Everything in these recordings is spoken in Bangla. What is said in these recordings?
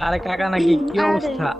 আরে কাকা নাকি কি অবস্থা?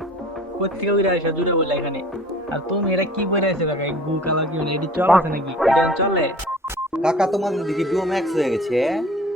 কোথেকে উড়ে আসা? জুড়ে বলে এখানে। আর তুমি এটা কি পরে আছো কাকা? এই গু কালার কি মানে এটি চল আছে নাকি? এটা চলে কাকা তোমাদের দিকে ডুও ম্যাক্স হয়ে গেছে।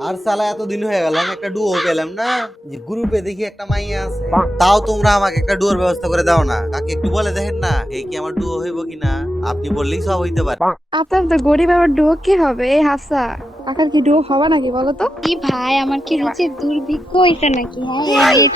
আর সালা এতদিন হয়ে গেল আমি একটা ডুও পেলাম না? যে গ্রুপে দেখি একটা মাইয়া আছে। তাও তোমরা আমাকে একটা ডুয়োর ব্যবস্থা করে দাও না। কাকে একটু বলে দেখেন না এই কি আমার ডুও হইব কিনা? আপনি বললেই সব হইতে পারে। আপনার তো গরিব আবার ডুয়ো কি হবে? এই হাফসা। কাকার কি ডুয়ো হবে নাকি বলো তো? কি ভাই আমার কি হচ্ছে দুর্ভিক্ষ এটা নাকি হ্যাঁ?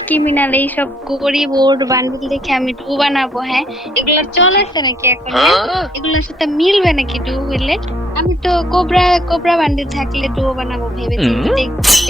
ক্রিমিনাল এইসব গরিব ওর বান্ডুল দেখে আমি ডু বানাবো হ্যাঁ? এগুলো চলেছে নাকি এখন হ্যাঁ? এগুলোর সাথে মিলবে নাকি ডু হইলে আমি তো কোবরা কোবরা বান্ডিল থাকলে ডু বানাবো ভেবেছি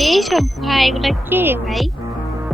এই সব ভাই এগুলা কে ভাই?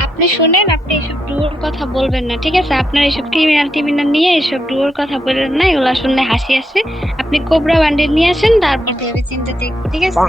আপনি শুনেন আপনি এইসব ডুয়োর কথা বলবেন না ঠিক আছে? আপনার এইসব ক্রিমিনাল টিমিনাল নিয়ে এইসব ডুয়োর কথা বলবেন না এগুলো শুনলে হাসি আসে। আপনি কোবরা বান্ডিল নিয়ে আসেন তারপর ভেবে চিন্তা দেখব ঠিক আছে?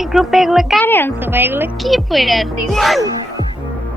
এই গ্রুপে এগুলো কারে আনছো ভাই? এগুলো কি পড়ে আছে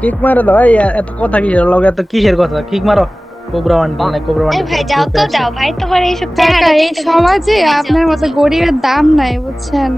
কিক মারো এই এত কথা কিসের? লগে এত কিসের কথা? কিক মারো। কোবরা বান্ডিল না কোবরা এই বান্ডিল ভাই যাও তো যাও ভাই তোমার এইসব এই সমাজে আপনার মতো গরিবের দাম নাই বুঝছেন?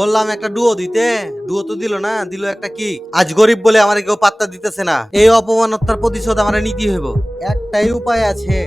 বললাম একটা ডুও দিতে। ডুও তো দিল না দিল একটা কি? আজ গরিব বলে আমার কেউ পাত্তা দিতেছে না। এই অপমানতার প্রতিশোধ আমার নিতে হইব। একটাই উপায় আছে।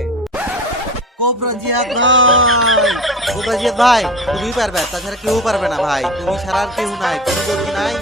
ভাই। তুমি পারবে? তাছাড়া কেউ পারবে না ভাই। তুমি ছাড়া আর কেউ নাই কোনো গতি নাই।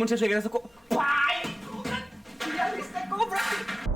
is শেষ হয়ে গেছে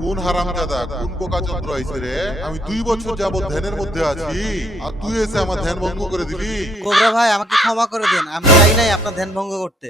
কোন হারামজাদা কোন বোকাচন্দ্র আইছে রে? আমি দুই বছর যাবত ধ্যানের মধ্যে আছি। আর তুই এসে আমার ধ্যান ভঙ্গ করে দিলি? কোবরা ভাই আমাকে ক্ষমা করে দেন। আমি চাই নাই আপনার ধ্যান ভঙ্গ করতে।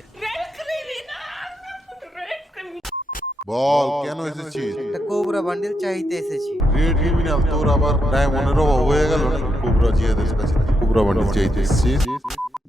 বল কেন এসেছিস? একটা কোবরা বান্ডিল চাইতে এসেছি। রেড ক্রিমিনাল তোর আবার ডায়মন্ডের অভাব হয়ে গেল নাকি? কোবরা জিয়াদের কাছে কোবরা বান্ডিল চাইতে এসেছিস?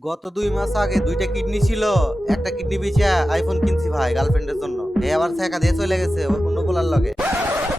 গত দুই মাস আগে দুইটা কিডনি ছিল। একটা কিডনি বেচে আইফোন কিনছি ভাই গার্লফ্রেন্ডের জন্য। এই আবার ছেকা দিয়ে চলে গেছে অন্য পোলার লগে।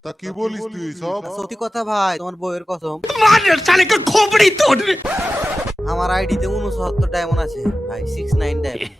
তা কি বলিস তুই? সব সত্যি কথা ভাই তোমার বউয়ের কসম। আমার আইডিতে উনসত্তর ডায়মন্ড আছে ভাই সিক্স নাইন ডায়মন্ড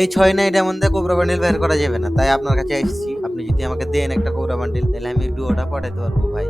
এই ছয় নাই ডায়মন্ড দিয়ে কোবরা বান্ডিল বের করা যাবে না তাই আপনার কাছে এসেছি আপনি যদি আমাকে দেন একটা কোবরা বান্ডিল তাহলে আমি ডুয়োটা পাঠাতে পারব ভাই।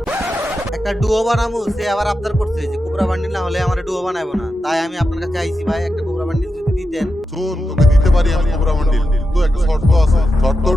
একটা ডুয়ো বানাবো সে আবার আবদার করছে যে কোবরা বান্ডিল না হলে আমার ডুয়ো বানাবো না। তাই আমি আপনার কাছে আইছি ভাই একটা কোবরা বান্ডিল যদি দিতেন। শোন তোকে দিতে পারি আমি কোবরা বান্ডিল কিন্তু একটা শর্ত আছে।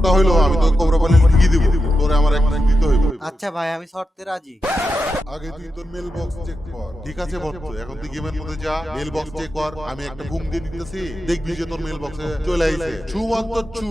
শর্তটা হইলো আমি তোকে কোবরা বান্ডিল ঠিকই দিব তোরে আমার একটা দিতে হইব আচ্ছা ভাই আমি শর্তে রাজি আগে তুই তোর মেল বক্স চেক কর ঠিক আছে ভক্ত এখন তুই গেমের মধ্যে যা মেল বক্স চেক কর আমি একটা ঘুম দিয়ে দিতেছি দেখবি যে তোর মেল বক্সে চলে আইছে ছু মাত্র ছু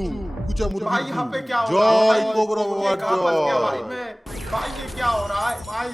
কুচা মুরগি भाई यहाँ पे क्या हो रहा है জয় भाई? কোবরা ये বাবার कहाँ फंस गया भाई জয় मैं भाई ये क्या हो रहा है भाई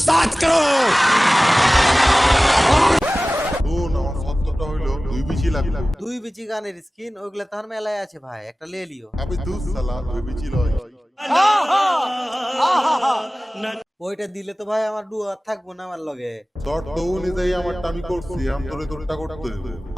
শোন দুই বিচি লাগবে। দুই বিচি গানের স্কিন ওইগুলা তার মেলায় আছে ভাই একটা লে লিও। আমি দুধ সালা দুই বিচি লয়। ওইটা দিলে তো ভাই আমার ডু আর থাকব না আমার লগে। শর্ত অনুযায়ী আমারটা আমি করছি আমি তোরে তোরটা করতে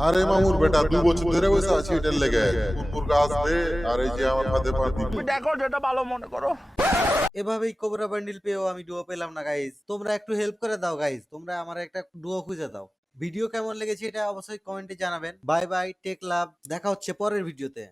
আরে মামুর বেটা দু বছর ধরে বসে আছি এটার লেগে। কুকুর আর এই যে আমার হাতে পা দিবি। দেখো যেটা ভালো মনে করো। এভাবেই কোবরা বান্ডিল পেয়েও আমি ডুয়ো পেলাম না গাইজ তোমরা একটু হেল্প করে দাও গাইজ তোমরা আমার একটা ডুয়ো খুঁজে দাও। ভিডিও কেমন লেগেছে এটা অবশ্যই কমেন্টে জানাবেন। বাই বাই, টেক লাভ, দেখা হচ্ছে পরের ভিডিওতে।